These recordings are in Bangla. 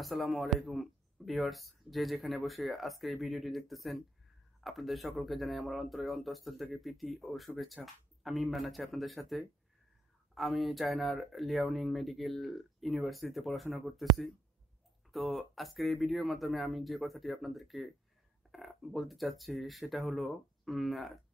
আসসালামু আলাইকুম, ভিউয়ার্স। যে যেখানে বসে আজকে এই ভিডিওটি দেখতেছেন, আপনাদের সকলকে জানাই আমার অন্তরের অন্তঃস্থল থেকে প্রীতি ও শুভেচ্ছা। আমি ইমরান আছি আপনাদের সাথে। আমি চায়নার লিয়াওনিং মেডিকেল ইউনিভার্সিটিতে পড়াশোনা করতেছি। তো আজকের এই ভিডিওর মাধ্যমে আমি যে কথাটি আপনাদেরকে বলতে চাচ্ছি, সেটা হলো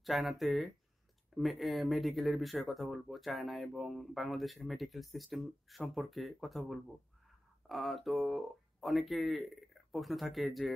চায়নাতে মেডিকেলের বিষয়ে কথা বলব, চায়না এবং বাংলাদেশের মেডিকেল সিস্টেম সম্পর্কে কথা বলব। তো অনেকের প্রশ্ন থাকে যে,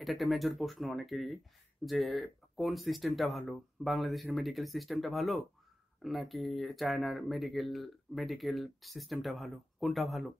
এটা একটা মেজর প্রশ্ন অনেকেরই, যে কোন সিস্টেমটা ভালো? বাংলাদেশের মেডিকেল সিস্টেমটা ভালো? নাকি চায়নার মেডিকেল মেডিকেল সিস্টেমটা ভালো? কোনটা ভালো?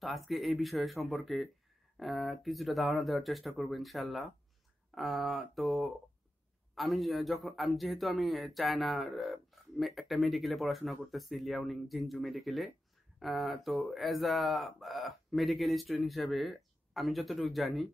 তো আজকে এই বিষয়ে সম্পর্কে কিছুটা ধারণা দেওয়ার চেষ্টা করব ইনশাল্লাহ তো আমি যখন, আমি যেহেতু আমি চায়নার একটা মেডিকেলে পড়াশোনা করতেছি, লিয়াওনিং, জিনজু মেডিকেলে তো অ্যাজ আ মেডিকেল স্টুডেন্ট হিসাবে আমি যতটুকু জানি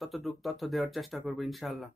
ততটুকু তথ্য দেওয়ার চেষ্টা করব ইনশাল্লাহ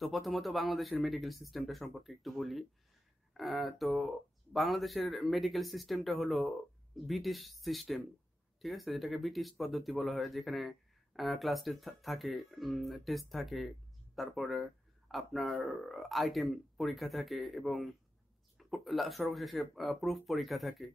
তো প্রথমত বাংলাদেশের মেডিকেল সিস্টেমটা সম্পর্কে একটু বলি। তো বাংলাদেশের মেডিকেল সিস্টেমটা হলো ব্রিটিশ সিস্টেম ঠিক আছে? যেটাকে ব্রিটিশ পদ্ধতি বলা হয়, যেখানে ক্লাস টেস্ট থাকে টেস্ট থাকে, তারপরে আপনার আইটেম পরীক্ষা থাকে এবং সর্বশেষে প্রুফ পরীক্ষা থাকে।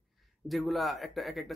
যেগুলা একটা, এক একটা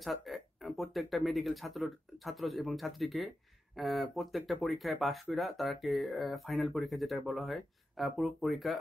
প্রত্যেকটা মেডিকেল ছাত্র ছাত্র এবং ছাত্রীকে প্রত্যেকটা পরীক্ষায় পাশ কইরা তাকে ফাইনাল পরীক্ষা যেটা বলা হয় প্রুফ পরীক্ষা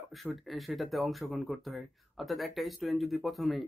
সেটাতে অংশগ্রহণ করতে হয়। অর্থাৎ একটা স্টুডেন্ট যদি প্রথমেই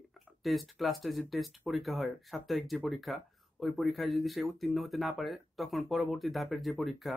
টেস্ট ক্লাস যে টেস্ট পরীক্ষা হয়, সাপ্তাহিক যে পরীক্ষা, ওই পরীক্ষায় যদি সে উত্তীর্ণ হতে না পারে, তখন পরবর্তী ধাপের যে পরীক্ষা,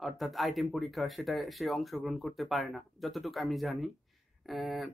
অর্থাৎ আইটেম পরীক্ষা সেটা সে অংশগ্রহণ করতে পারে না। যতটুকু আমি জানি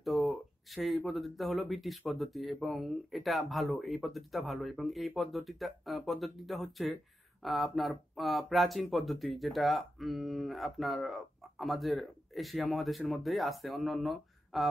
তো সেই পদ্ধতিটা হলো ব্রিটিশ পদ্ধতি এবং এটা ভালো, এই পদ্ধতিটা ভালো এবং এই পদ্ধতিটা পদ্ধতিটা হচ্ছে আপনার প্রাচীন পদ্ধতি যেটা আপনার আমাদের এশিয়া মহাদেশের মধ্যেই আছে, অন্যান্য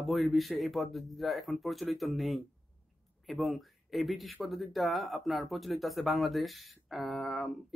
বহির্বিশ্বে এই পদ্ধতিটা এখন প্রচলিত নেই এবং এই ব্রিটিশ পদ্ধতিটা আপনার প্রচলিত আছে বাংলাদেশ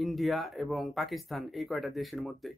ইন্ডিয়া এবং পাকিস্তান এই কয়টা দেশের মধ্যে।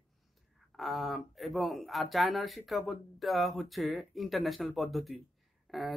এবং, আর চায়নার শিক্ষা পদ্ধতি হচ্ছে ইন্টারন্যাশনাল পদ্ধতি।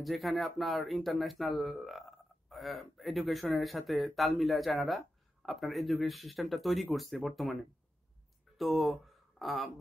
যেখানে আপনার ইন্টারন্যাশনাল এডুকেশনের সাথে তাল মিলায় চায়নারা আপনার এডুকেশন সিস্টেমটা তৈরি করছে বর্তমানে। তো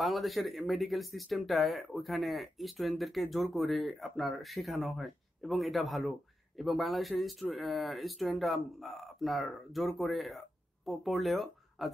বাংলাদেশের মেডিকেল সিস্টেমটায় ওইখানে স্টুডেন্টদেরকে জোর করে আপনার শেখানো হয়, এবং এটা ভালো। এবং বাংলাদেশের স্টুডেন্টরা আপনার জোর করে পড়লেও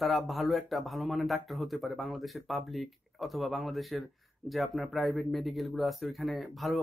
তারা ভালো একটা, ভালো মানের ডাক্তার হতে পারে, বাংলাদেশের পাবলিক অথবা বাংলাদেশের যে আপনার প্রাইভেট মেডিকেলগুলো আছে, ওইখানে ভালো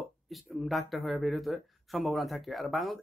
ডাক্তার হয়ে বের হতে সম্ভাবনা থাকে। আর বাংলা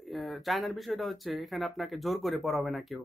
চায়নার বিষয়টা হচ্ছে, এখানে আপনাকে জোর করে পড়াবে না কেউ।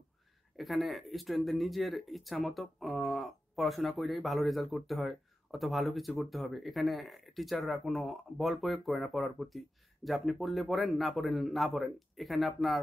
এখানে স্টুডেন্টদের নিজের ইচ্ছা মতো পড়াশোনা করেই ভালো রেজাল্ট করতে হয় অত ভালো কিছু করতে হবে। এখানে টিচাররা কোনো বল প্রয়োগ করে না পড়ার প্রতি, যে আপনি পড়লে পড়েন, না পড়েন না পড়েন। এখানে আপনার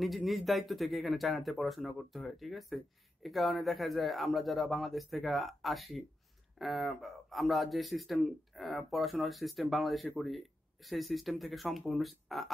নিজ নিজ দায়িত্ব থেকে এখানে চায়নাতে পড়াশোনা করতে হয়, ঠিক আছে? এ কারণে দেখা যায়, আমরা যারা বাংলাদেশ থেকে আসি আমরা যে সিস্টেম পড়াশোনার সিস্টেম বাংলাদেশে করি, সেই সিস্টেম থেকে সম্পূর্ণ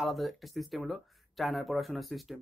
আলাদা একটা সিস্টেম হলো চায়নার পড়াশোনার সিস্টেম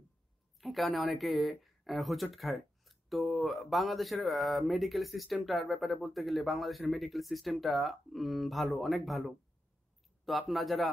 কারণে অনেকে হোঁচট খায়। তো বাংলাদেশের মেডিকেল সিস্টেমটার ব্যাপারে বলতে গেলে বাংলাদেশের মেডিকেল সিস্টেমটা ভালো, অনেক ভালো। তো আপনার যারা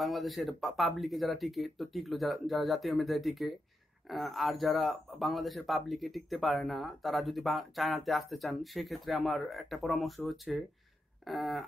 বাংলাদেশের পাবলিকে যারা টিকে, তো টিকলো, যারা যারা জাতীয় মেধায় টিকে আর যারা বাংলাদেশের পাবলিকে টিকতে পারে না, তারা যদি চায়নাতে আসতে চান, সেক্ষেত্রে আমার একটা পরামর্শ হচ্ছে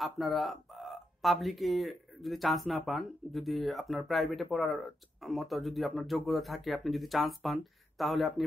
আপনারা পাবলিকে যদি চান্স না পান, যদি আপনার প্রাইভেটে পড়ার মতো যদি আপনার যোগ্যতা থাকে, আপনি যদি চান্স পান, তাহলে আপনি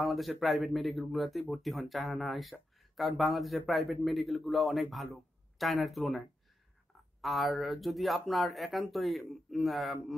বাংলাদেশের প্রাইভেট মেডিকেলগুলোতেই ভর্তি হন, চায়না না আইসা। কারণ বাংলাদেশের প্রাইভেট মেডিকেলগুলো অনেক ভালো, চায়নার তুলনায়। আর যদি আপনার একান্তই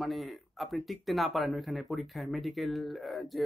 মানে আপনি টিকতে না পারেন ওইখানে পরীক্ষায় মেডিকেল যে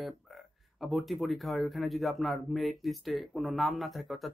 ভর্তি পরীক্ষা হয়, ওইখানে যদি আপনার মেরিট লিস্টে কোনো নাম না থাকে, অর্থাৎ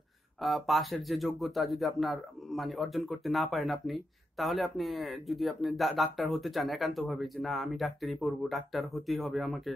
পাশের যে যোগ্যতা যদি আপনার মানে অর্জন করতে না পারেন আপনি, তাহলে আপনি যদি আপনি ডাক্তার হতে চান একান্তভাবে যে, না, আমি ডাক্তারি পড়ব, ডাক্তার হতেই হবে আমাকে।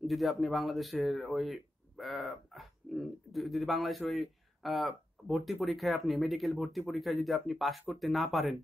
যদি আপনি বাংলাদেশের ওই যদি বাংলাদেশের ওই ভর্তি পরীক্ষায় আপনি মেডিকেল ভর্তি পরীক্ষায় যদি আপনি পাশ করতে না পারেন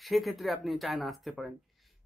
সেক্ষেত্রে আপনি চায়না আসতে পারেন।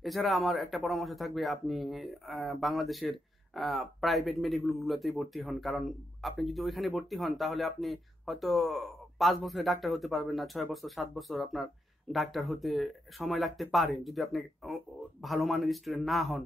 এছাড়া আমার একটা পরামর্শ থাকবে, আপনি বাংলাদেশের প্রাইভেট মেডিকেলগুলোতেই ভর্তি হন। কারণ আপনি যদি ওইখানে ভর্তি হন, তাহলে আপনি হয়তো পাঁচ বছরে ডাক্তার হতে পারবেন না, ছয় বছর, সাত বছর আপনার ডাক্তার হতে সময় লাগতে পারে। যদি আপনি ভালো মানের স্টুডেন্ট না হন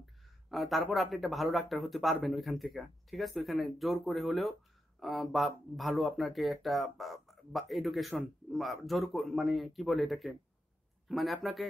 তারপর আপনি একটা ভালো ডাক্তার হতে পারবেন ওইখান থেকে। ঠিক আছে? ওইখানে জোর করে হলেও বা ভালো আপনাকে একটা এডুকেশন জোর মানে কি বলে এটাকে? মানে আপনাকে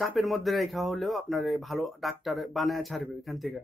চাপের মধ্যে রেখা হলেও আপনার ভালো ডাক্তার বানায় ছাড়বে এখান থেকে।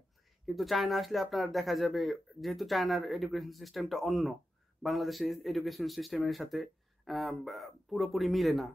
কিন্তু চায়না আসলে আপনার দেখা যাবে, যেহেতু চায়নার এডুকেশন সিস্টেমটা অন্য, বাংলাদেশের এডুকেশন সিস্টেমের সাথে পুরোপুরি মিলে না।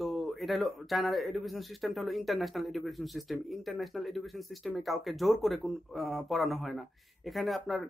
তো এটা হলো, চায়নার এডুকেশন সিস্টেমটা হলো international education system international education সিস্টেমে কাউকে জোর করে কোন পড়ানো হয় না। এখানে আপনার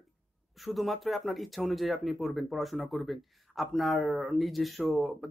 শুধুমাত্র আপনার ইচ্ছা অনুযায়ী আপনি পড়বেন, পড়াশোনা করবেন। আপনার নিজস্ব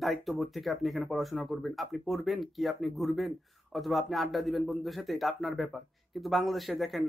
দায়িত্ববোধ থেকে আপনি এখানে পড়াশোনা করবেন। আপনি পড়বেন কি আপনি ঘুরবেন, অথবা আপনি আড্ডা দিবেন বন্ধুদের সাথে, এটা আপনার ব্যাপার। কিন্তু বাংলাদেশে দেখেন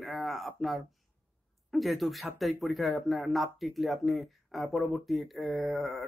আপনার যেহেতু সাপ্তাহিক পরীক্ষায় আপনার নাপ টিকলে আপনি পরবর্তী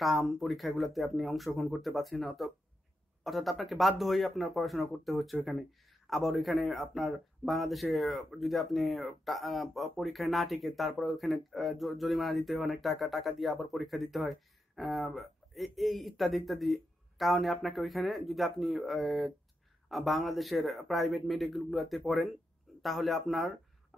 টার্ম পরীক্ষাগুলোতে আপনি অংশগ্রহণ করতে পারছেন না। অর্থাৎ আপনাকে বাধ্য হয়ে আপনার পড়াশোনা করতে হচ্ছে ওখানে। আবার ওইখানে আপনার বাংলাদেশে যদি আপনি পরীক্ষায় না টিকে, তারপরে ওইখানে জরিমানা দিতে হয়, অনেক টাকা টাকা দিয়ে আবার পরীক্ষা দিতে হয় এই ইত্যাদি ইত্যাদি কারণে আপনাকে ওইখানে যদি আপনি বাংলাদেশের প্রাইভেট মেডিকেলগুলোতে পড়েন, তাহলে আপনার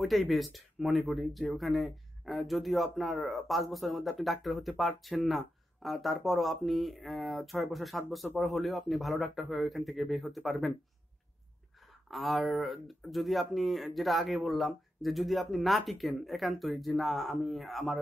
ওইটাই বেস্ট মনে করি যে ওখানে যদিও আপনার পাঁচ বছরের মধ্যে আপনি ডাক্তার হতে পারছেন না তারপরও আপনি ছয় বছর, সাত বছর পর হলেও আপনি ভালো ডাক্তার হয়ে ওইখান থেকে বের হতে পারবেন। আর যদি আপনি, যেটা আগে বললাম, যে যদি আপনি না টিকেন একান্তই, যে না, আমি আমার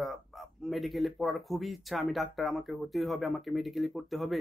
মেডিকেলে পড়ার খুবই ইচ্ছা, আমি ডাক্তার, আমাকে হতেই হবে, আমাকে মেডিকেলে পড়তে হবে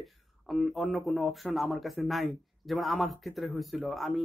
অন্য কোনো অপশন আমার কাছে নাই। যেমন আমার ক্ষেত্রে হয়েছিল, আমি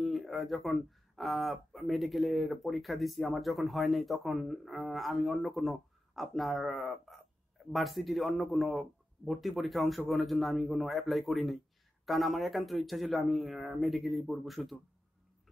যখন মেডিকেলের পরীক্ষা দিছি, আমার যখন হয় নাই, তখন আমি অন্য কোনো আপনার ভার্সিটির অন্য কোনো ভর্তি পরীক্ষা অংশগ্রহণের জন্য আমি কোনো অ্যাপ্লাই করি নাই। কারণ আমার একান্ত ইচ্ছা ছিল আমি মেডিকেলেই পড়ব শুধু।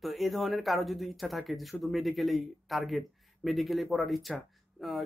তো এই ধরনের কারও যদি ইচ্ছা থাকে যে শুধু মেডিকেলেই টার্গেট মেডিকেলে পড়ার ইচ্ছা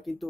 কিন্তু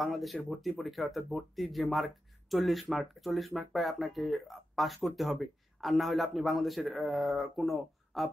বাংলাদেশের ভর্তি পরীক্ষা অর্থাৎ ভর্তির যে মার্ক চল্লিশ মার্ক চল্লিশ মার্ক পায় আপনাকে পাশ করতে হবে। আর না হলে আপনি বাংলাদেশের কোনো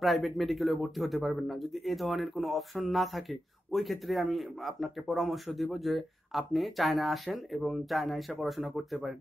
প্রাইভেট মেডিকেলে ভর্তি হতে পারবেন না। যদি এই ধরনের কোনো অপশন না থাকে, ওই ক্ষেত্রে আমি আপনাকে পরামর্শ দিব যে আপনি চায়না আসেন এবং চায়না এসে পড়াশোনা করতে পারেন।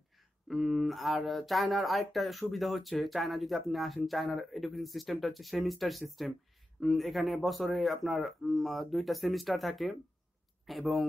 আর চায়নার আরেকটা সুবিধা হচ্ছে, চায়না যদি আপনি আসেন, চায়নার এডুকেশন সিস্টেমটা হচ্ছে সেমিস্টার সিস্টেম এখানে বছরে আপনার দুইটা সেমিস্টার থাকে এবং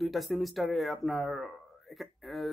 দুইটা সেমিস্টারে আপনার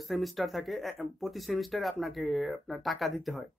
সেমিস্টার থাকে প্রতি সেমিস্টারে আপনাকে আপনার টাকা দিতে হয়।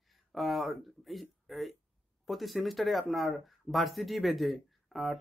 প্রতি সেমিস্টারে আপনার ভার্সিটি বেঁধে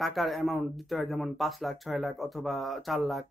টাকার অ্যামাউন্ট দিতে হয়, যেমন পাঁচ লাখ, ছয় লাখ অথবা চার লাখ,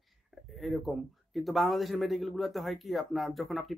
এরকম। কিন্তু বাংলাদেশের মেডিকেলগুলোতে হয় কি, আপনার যখন আপনি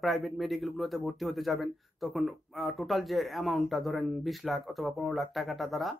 প্রাইভেট মেডিকেলগুলোতে ভর্তি হতে যাবেন, তখন টোটাল যে অ্যামাউন্টটা ধরেন বিশ লাখ অথবা পনেরো লাখ টাকাটা তারা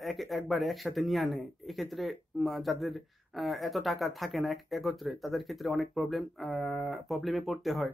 এক, একবারে একসাথে নিয়ে আনে এক্ষেত্রে যাদের এত টাকা থাকে না এক- একত্রে, তাদের ক্ষেত্রে অনেক প্রবলেম প্রবলেমে পড়তে হয়।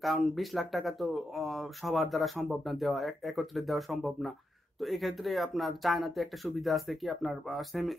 কারণ বিশ লাখ টাকা তো সবার দ্বারা সম্ভব না দেওয়া, এক- একত্রে দেওয়া সম্ভব না। তো এক্ষেত্রে আপনার চায়নাতে একটা সুবিধা আছে কি, আপনার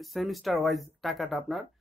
সেমিস্টার ওয়াইজ টাকাটা আপনার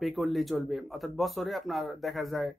পে করলেই চলবে। অর্থাৎ বছরে আপনার দেখা যায়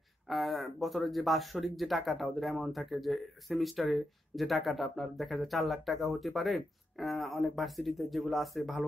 বছরের যে বাৎসরিক যে টাকাটা, ওদের অ্যামাউন্ট থাকে যে সেমিস্টারে যে টাকাটা, আপনার দেখা যায় চার লাখ টাকা হতে পারে। অনেক ভার্সিটিতে যেগুলো আছে ভালো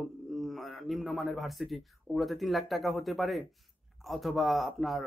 নিম্নমানের ভার্সিটি, ওগুলোতে তিন লাখ টাকা হতে পারে। অথবা আপনার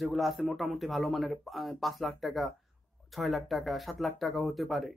যেগুলো আছে মোটামুটি ভালো মানের পাঁচ লাখ টাকা, ছয় লাখ টাকা, সাত লাখ টাকা হতে পারে।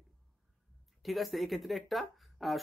ঠিক আছে? এক্ষেত্রে একটা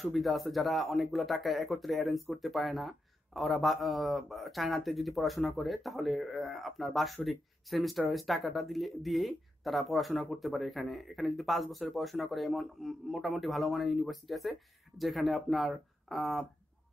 সুবিধা আছে। যারা অনেকগুলো টাকা একত্রে অ্যারেঞ্জ করতে পারে না ওরা চায়নাতে যদি পড়াশোনা করে, তাহলে আপনার বাৎসরিক সেমিস্টার ওয়াইজ টাকাটা দিলে, দিয়েই তারা পড়াশোনা করতে পারে এখানে। এখানে যদি পাঁচ বছরে পড়াশোনা করে, এমন মোটামুটি ভালো মানের ইউনিভার্সিটি আছে, যেখানে আপনার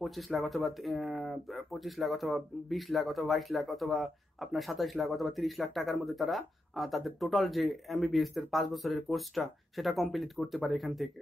পঁচিশ লাখ অথবা পঁচিশ লাখ অথবা বিশ লাখ অথবা বাইশ লাখ অথবা আপনার সাতাইশ লাখ অথবা তিরিশ লাখ টাকার মধ্যে তারা তাদের টোটাল যে এমবিবিএস এর পাঁচ বছরের কোর্সটা সেটা কমপ্লিট করতে পারে এখান থেকে।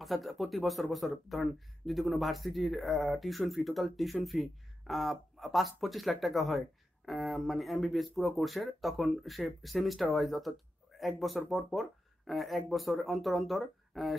অর্থাৎ প্রতি বছর বছর, ধরেন যদি কোনো ভার্সিটির tuition fee total tuition fee পাঁচ, পঁচিশ লাখ টাকা হয় মানে এমবিবিএস পুরো কোর্সের তখন সে সেমিস্টার ওয়াইজ অর্থাৎ এক বছর পর পর এক বছর অন্তর অন্তর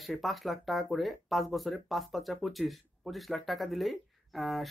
সে পাঁচ লাখ টাকা করে পাঁচ বছরে পাঁচ, পাঁচা পঁচিশ পঁচিশ লাখ টাকা দিলেই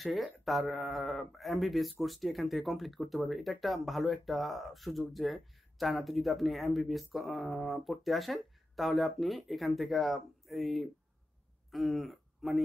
সে তার এমবিবিএস কোর্সটি এখান থেকে কমপ্লিট করতে পারবে। এটা একটা ভালো একটা সুযোগ যে চায়নাতে যদি আপনি এমবিবিএস পড়তে আসেন, তাহলে আপনি এখান থেকে এই মানে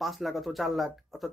পাঁচ লাখ অথবা চার লাখ অর্থাৎ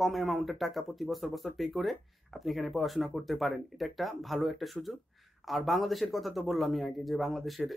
কম অ্যামাউন্টের টাকা প্রতি বছর বছর পে করে আপনি এখানে পড়াশোনা করতে পারেন। এটা একটা ভালো একটা সুযোগ। আর বাংলাদেশের কথা তো বললামই আগে যে বাংলাদেশের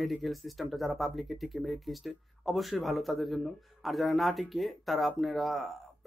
মেডিকেল সিস্টেমটা যারা পাবলিকে টিকে মেরিট লিস্টে অবশ্যই ভালো তাদের জন্য। আর যারা না টিকে, তারা আপনারা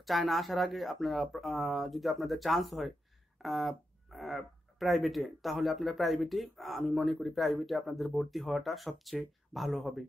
চায় না আসার আগে আপনারা যদি আপনাদের চান্স হয় প্রাইভেটে তাহলে আপনারা প্রাইভেটে আমি মনে করি প্রাইভেটে আপনাদের ভর্তি হওয়াটা সবচেয়ে ভালো হবে।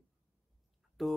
তো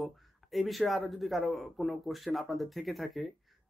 এই বিষয়ে আরও যদি কারও কোনো কোশ্চেন আপনাদের থেকে থাকে,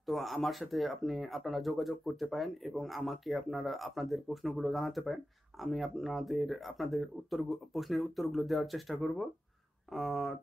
তো আমার সাথে আপনি, আপনারা যোগাযোগ করতে পারেন এবং আমাকে আপনারা, আপনাদের প্রশ্নগুলো জানাতে পারেন। আমি আপনাদের আপনাদের উত্তর প্রশ্নের উত্তরগুলো দেওয়ার চেষ্টা করব।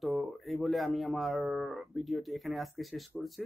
তো এই বলে আমি আমার ভিডিওটি এখানে আজকে শেষ করছি।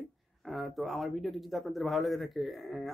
তো আমার ভিডিওটি যদি আপনাদের ভালো লেগে থাকে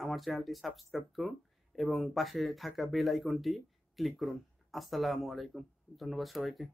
আমার চ্যানেলটি সাবস্ক্রাইব করুন এবং পাশে থাকা বেল আইকনটি ক্লিক করুন। আসসালামু আলাইকুম। ধন্যবাদ সবাইকে।